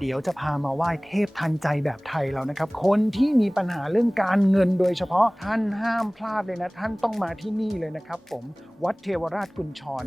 เดี๋ยวจะพามาไหว้เทพทันใจแบบไทยเรานะครับ คนที่มีปัญหาเรื่องการเงินโดยเฉพาะท่านห้ามพลาดเลยนะ ท่านต้องมาที่นี่เลยนะครับ ผมวัดเทวราชกุญชร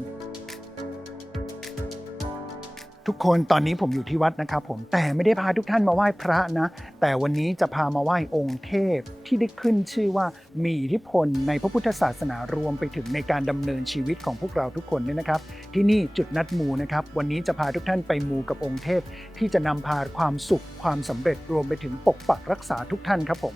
ทุกคนตอนนี้ผมอยู่ที่วัดนะครับผมแต่ไม่ได้พาทุกท่านมาไหว้พระนะ แต่วันนี้จะพามาไหว้องค์เทพที่ได้ขึ้นชื่อว่ามีอิทธิพลในพระพุทธศาสนารวมไปถึงในการดำเนินชีวิตของพวกเราทุกคนเนี่ยนะครับ ที่นี่จุดนัดมูนะครับ วันนี้จะพาทุกท่านไปมูกับองค์เทพ ที่จะนำพาความสุขความสำเร็จรวมไปถึงปกปักรักษาทุกท่านครับผม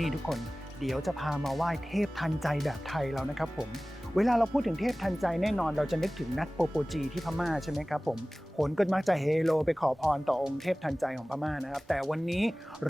นี่นี่ทุกคน เดี๋ยวจะพามาไหว้เทพทันใจแบบไทยเรานะครับผมเวลาเราพูดถึงเทพทันใจแน่นอนเราจะนึกถึงนัดโปโปจีที่พม่าใช่ไหมครับผมคนก็มักจะเฮโลไปขอพรต่อองค์เทพทันใจของพม่านะครับ แต่วันนี้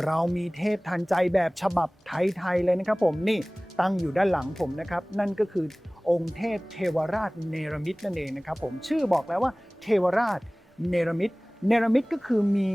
เรามีเทพทันใจแบบฉบับไทยๆเลยนะครับผมนี่ตั้งอยู่ด้านหลังผมนะครับ นั่นก็คือองค์เทพเทวราชเนรมิตนั่นเองนะครับผมชื่อบอกแล้วว่าเทวราชเนรมิตเนรมิตก็คือมี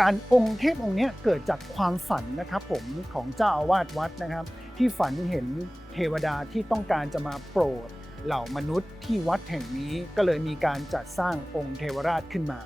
การองค์เทพองค์นี้เกิดจากความฝันนะครับผมของเจ้าอาวาสวัดนะครับ ที่ฝันเห็นเทวดาที่ต้องการจะมาโปรดเหล่ามนุษย์ที่วัดแห่งนี้ก็เลยมีการจัดสร้างองค์เทวราชขึ้นมา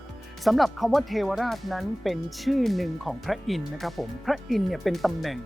สำหรับคำว่าเทวราชนั้นเป็นชื่อหนึ่งของพระอินทร์นะครับผมพระอินทร์เนี่ยเป็นตำแหน่ง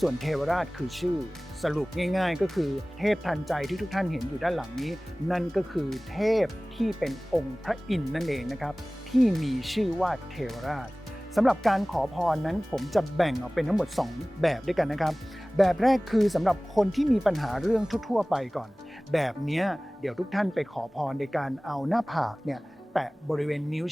ส่วนเทวราชคือชื่อ สรุปง่าย ๆ ก็คือเทพทันใจที่ทุกท่านเห็นอยู่ด้านหลังนี้ นั่นก็คือเทพที่เป็นองค์พระอินทร์นั่นเองนะครับ ที่มีชื่อว่าเทวราช สำหรับการขอพรนั้นผมจะแบ่งออกเป็นทั้งหมด 2 แบบด้วยกันนะครับ แบบแรกคือสำหรับคนที่มีปัญหาเรื่องทั่ว ๆ ไปก่อน แบบนี้เดี๋ยวทุกท่านไปขอพรในการเอาหน้าผากเนี่ยแตะบริเวณนิ้ว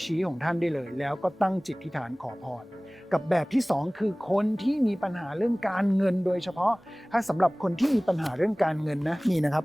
ชี้ของท่านได้เลย แล้วก็ตั้งจิตทิฏฐานขอพรกับแบบที่ 2 คือคนที่มีปัญหาเรื่องการเงินโดยเฉพาะ ถ้าสำหรับคนที่มีปัญหาเรื่องการเงินนะนี่นะครับ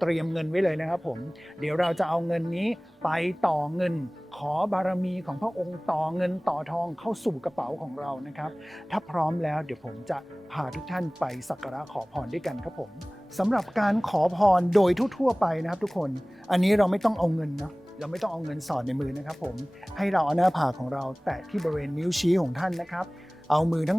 เตรียมเงินไว้เลยนะครับผม เดี๋ยวเราจะเอาเงินนี้ไปต่อเงิน ขอบารมีของพระองค์ต่อเงินต่อทองเข้าสู่กระเป๋าของเรานะครับ ถ้าพร้อมแล้วเดี๋ยวผมจะพาทุกท่านไปสักการะขอพรด้วยกันครับผมสำหรับการขอพรโดยทั่วๆไปนะครับ ทุกคน อันนี้เราไม่ต้องเอาเงินนะเราไม่ต้องเอาเงินสอดในมือนะครับผมให้เราเอาหน้าผากของเรา แตะที่บริเวณนิ้วชี้ของท่านนะครับ เอามือทั้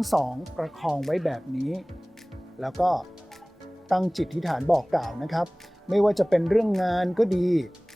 งสองประคองไว้แบบนี้ แล้วก็ตั้งจิตทิฏฐานบอกกล่าวนะครับ ไม่ว่าจะเป็นเรื่องงานก็ดี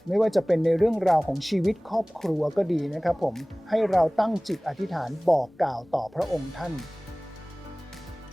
ไม่ว่าจะเป็นในเรื่องราวของชีวิตครอบครัวก็ดีนะครับผมให้เราตั้งจิตอธิษฐานบอกกล่าวต่อพระองค์ท่าน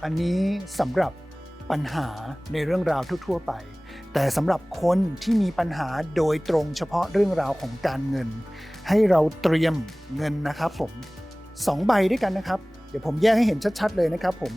อันนี้สำหรับปัญหาในเรื่องราวทั่วๆไป แต่สำหรับคนที่มีปัญหาโดยตรงเฉพาะเรื่องราวของการเงิน ให้เราเตรียมเงินนะครับผมสองใบด้วยกันนะครับ เดี๋ยวผมแยกให้เห็นชัด ๆ เลยนะครับผม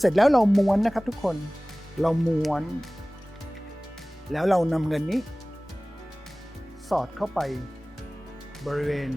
เสร็จแล้วเราม้วนนะครับทุกคนเราม้วน แล้วเรานำเงินนี้ สอดเข้าไปบริเวณ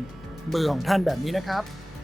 มือของท่านแบบนี้นะครับ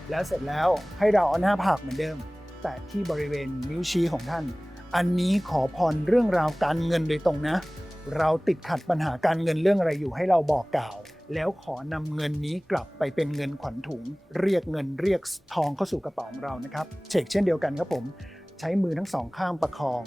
แล้วเสร็จแล้วให้เราเอาหน้าผากเหมือนเดิม แต่ที่บริเวณนิ้วชี้ของท่าน อันนี้ขอพรเรื่องราวการเงินโดยตรงนะ เราติดขัดปัญหาการเงินเรื่องอะไรอยู่ให้เราบอกกล่าว แล้วขอนำเงินนี้กลับไปเป็นเงินขวัญถุง เรียกเงินเรียกทองเข้าสู่กระเป๋าของเรานะครับเช็คเช่นเดียวกันครับผม ใช้มือทั้งสองข้างประคอง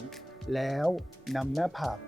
แล้วนำหน้าผาก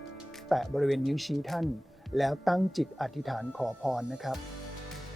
แตะบริเวณนิ้วชี้ท่าน แล้วตั้งจิตอธิษฐานขอพรนะครับ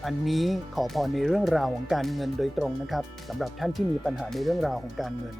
อันนี้ขอพรในเรื่องราวของการเงินโดยตรงนะครับสำหรับท่านที่มีปัญหาในเรื่องราวของการเงิน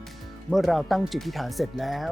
เมื่อเราตั้งจิตอธิษฐานเสร็จแล้ว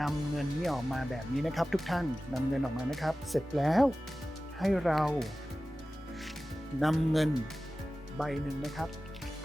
นำเงินนี้ออกมาแบบนี้นะครับ ทุกท่านนำเงินออกมานะครับ เสร็จแล้วให้เรานำเงินใบหนึ่งนะครับ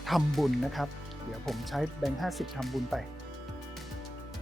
ทำบุญนะครับ เดี๋ยวผมใช้แบงค์ห้าสิบทำบุญไป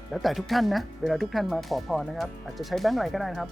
แล้วแต่ทุกท่านนะ เวลาทุกท่านมาขอพรนะครับ อาจจะใช้แบงค์อะไรก็ได้นะครับ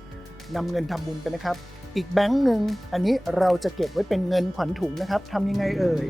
นำเงินทำบุญไปนะครับ อีกแบงค์หนึ่งอันนี้เราจะเก็บไว้เป็นเงินขวัญถุงนะครับทำยังไงเอ่ย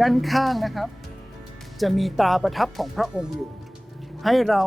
ด้านข้างนะครับ จะมีตาประทับของพระองค์อยู่ ให้เรา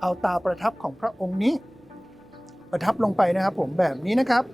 เอาตาประทับของพระองค์นี้ ประทับลงไปนะครับ ผมแบบนี้นะครับ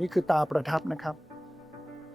นี่คือตาประทับนะครับ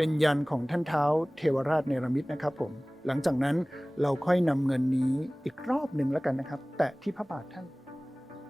เป็นยันของท่านเท้าเทวราชเนรมิตนะครับผม หลังจากนั้นเราค่อยนำเงินนี้อีกรอบหนึ่งแล้วกันนะครับ แตะที่พระบาทท่าน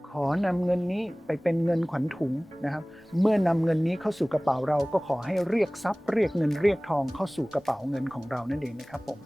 ขอนำเงินนี้ไปเป็นเงินขวัญถุงนะครับ เมื่อนำเงินนี้เข้าสู่กระเป๋าเราก็ขอให้เรียกทรัพย์เรียกเงินเรียกทองเข้าสู่กระเป๋าเงินของเรานั่นเองนะครับผม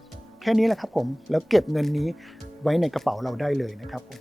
แค่นี้แหละครับผมแล้วเก็บเงินนี้ไว้ในกระเป๋าเราได้เลยนะครับผม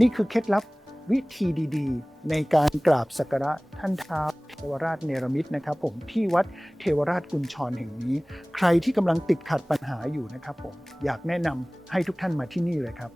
นี่คือเคล็ดลับ วิธีดีๆ ในการกราบสักการะท่านท้าวเทวราชเนรมิตนะครับผมที่วัดเทวราชกุญชรแห่งนี้ ใครที่กำลังติดขัดปัญหาอยู่นะครับผมอยากแนะนำให้ทุกท่านมาที่นี่เลยครับ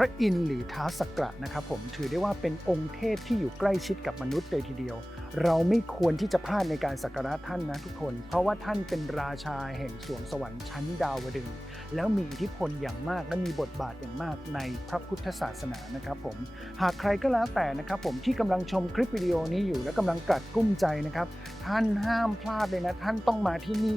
พระอินทร์หรือท้าสักกระนะครับผมถือได้ว่าเป็นองค์เทพที่อยู่ใกล้ชิดกับมนุษย์เลยทีเดียวเราไม่ควรที่จะพลาดในการสักการะท่านนะทุกคน เพราะว่าท่านเป็นราชาแห่งสวงสวรรค์ชั้นดาวดึงส์แล้วมีอิทธิพลอย่างมากและมีบทบาทอย่างมากในพระพุทธศาสนานะครับผม หากใครก็แล้วแต่นะครับผมที่กำลังชมคลิปวิดีโอนี้อยู่ และกำลังกัดกุ้มใจนะครับ ท่านห้ามพลาดเลยนะ ท่านต้องมาที่นี่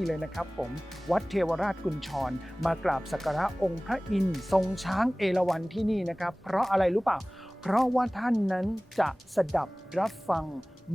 เลยนะครับผมวัดเทวราชกุญชร มากราบสักการะองค์พระอินทร์ทรงช้างเอราวัณที่นี่นะครับ เพราะอะไรรู้เปล่า เพราะว่าท่านนั้นจะสดับรับฟัง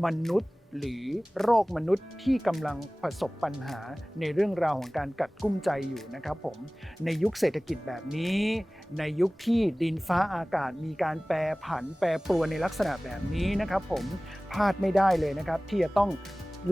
มนุษย์หรือโรคมนุษย์ที่กำลังประสบปัญหาในเรื่องราวของการกัดกุ้มใจอยู่นะครับผมในยุคเศรษฐกิจแบบนี้ ในยุคที่ดินฟ้าอากาศมีการแปรผันแปรปรวนในลักษณะแบบนี้นะครับผมพลาดไม่ได้เลยนะครับที่จะต้อง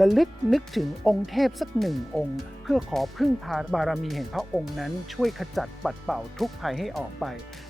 ระลึกนึกถึงองค์เทพสักหนึ่งองค์ เพื่อขอพึ่งพาบารมีแห่งพระองค์นั้น ช่วยขจัดปัดเป่าทุกภัยให้ออกไป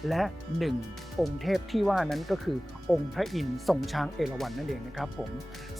และหนึ่งองค์เทพที่ว่านั้นก็คือองค์พระอินทร์ทรงช้างเอราวัณนั่นเองนะครับผม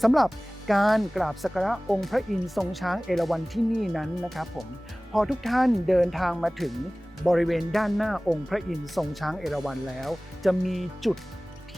สำหรับการกราบสักการะองค์พระอินทร์ทรงช้างเอราวัณที่นี่นั้นนะครับผมพอทุกท่านเดินทางมาถึงบริเวณด้านหน้าองค์พระอินทร์ทรงช้างเอราวัณแล้ว จะมีจุด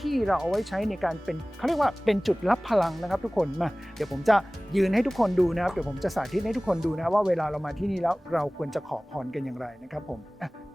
ที่เราเอาไว้ใช้ในการเป็นเขาเรียกว่าเป็นจุดรับพลังนะครับ ทุกคนมาเดี๋ยวผมจะยืนให้ทุกคนดูนะครับเดี๋ยวผมจะสาธิตให้ทุกคนดูนะว่าเวลาเรามาที่นี่แล้วเราควรจะขอพรกันอย่างไรนะครับผม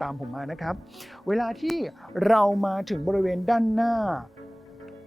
ตามผมมานะครับ เวลาที่เรามาถึงบริเวณด้านหน้า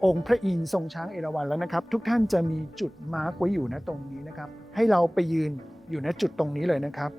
องค์พระอินทร์ทรงช้างเอราวัณแล้วนะครับ ทุกท่านจะมีจุดมาร์กไว้อยู่นะตรงนี้นะครับ ให้เราไปยืนอยู่ณจุดตรงนี้เลยนะครับ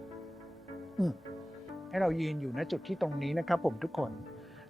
ให้เรายืนอยู่ณจุดที่ตรงนี้นะครับ ผมทุกคน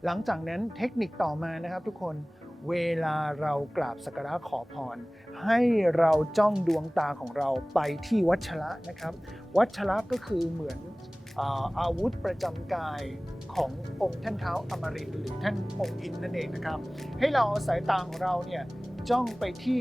หลังจากนั้นเทคนิคต่อมานะครับทุกคนเวลาเรากราบสักการะขอพร ให้เราจ้องดวงตาของเราไปที่วัชระนะครับ วัชระก็คือเหมือนอาวุธประจำกายขององค์ท่านเท้าอมรินหรือท่านองค์อินนั่นเองนะครับ ให้เราสายตาของเราเนี่ยจ้องไปที่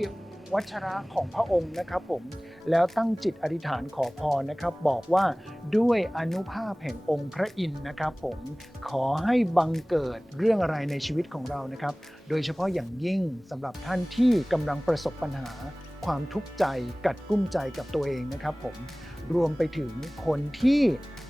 วัชระของพระองค์นะครับผม แล้วตั้งจิตอธิษฐานขอพรนะครับ บอกว่าด้วยอนุภาพแห่งองค์พระอินทร์นะครับ ผมขอให้บังเกิดเรื่องอะไรในชีวิตของเรานะครับ โดยเฉพาะอย่างยิ่งสำหรับท่านที่กำลังประสบปัญหาความทุกข์ใจกัดกุ้มใจกับตัวเองนะครับผมรวมไปถึงคนที่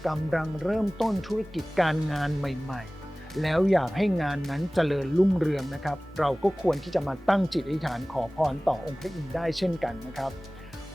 กำลังเริ่มต้นธุรกิจการงานใหม่ ๆแล้วอยากให้งานนั้นเจริญรุ่งเรืองนะครับ เราก็ควรที่จะมาตั้งจิตอธิษฐานขอพรต่อองค์พระอินทร์ได้เช่นกันนะครับ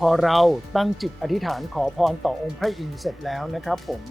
พอเราตั้งจิตอธิษฐานขอพรต่อองค์พระอินทร์เสร็จแล้วนะครับ ผม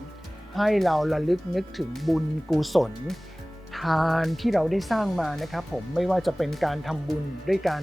ให้เราระลึกนึกถึงบุญกุศล ทานที่เราได้สร้างมานะครับ ผมไม่ว่าจะเป็นการทำบุญด้วยการ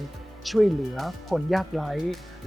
ช่วยเหลือคนยากไร้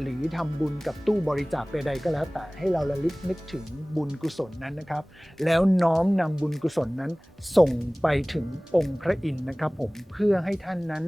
หรือทำบุญกับตู้บริจาคใดๆก็แล้ว แต่ให้เราระลึกนึกถึงบุญกุศลนั้นนะครับ แล้วน้อมนำบุญกุศลนั้นส่งไปถึงองค์พระอินทร์นะครับผมเพื่อให้ท่านนั้น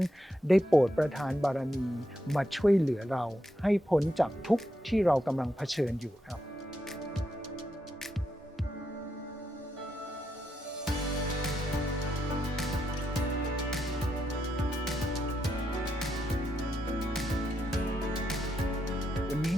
ได้โปรดประทานบารมีมาช่วยเหลือเราให้พ้นจากทุกข์ที่เรากำลังเผชิญอยู่ครับ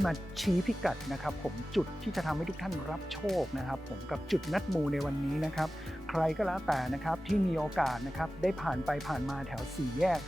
มาชี้พิกัดนะครับผมจุดที่จะทำให้ทุกท่านรับโชคนะครับ ผมกับจุดนัดมูในวันนี้นะครับ ใครก็แล้วแต่นะครับที่มีโอกาสนะครับได้ผ่านไปผ่านมาแถวสี่แยก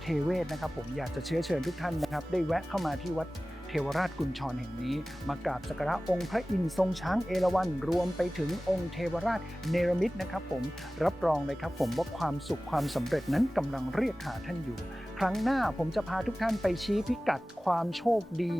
เทเวศนะครับ ผมอยากจะเชื้อเชิญทุกท่านนะครับ ได้แวะเข้ามาที่วัดเทวราชกุญชรแห่งนี้ มากราบสักการะองค์พระอินทร์ทรงช้างเอราวัณรวมไปถึงองค์เทวราชเนรมิตนะครับ ผมรับรองเลยครับ ผมว่าความสุขความสำเร็จนั้นกำลังเรียกหาท่านอยู่ ครั้งหน้าผมจะพาทุกท่านไปชี้พิกัดความโชคดี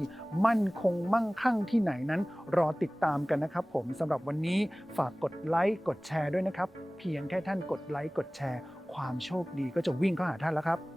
มั่นคงมั่งคั่งที่ไหนนั้น รอติดตามกันนะครับผมสำหรับวันนี้ฝากกดไลค์กดแชร์ด้วยนะครับ เพียงแค่ท่านกดไลค์กดแชร์ ความโชคดีก็จะวิ่งเข้าหาท่านแล้วครับ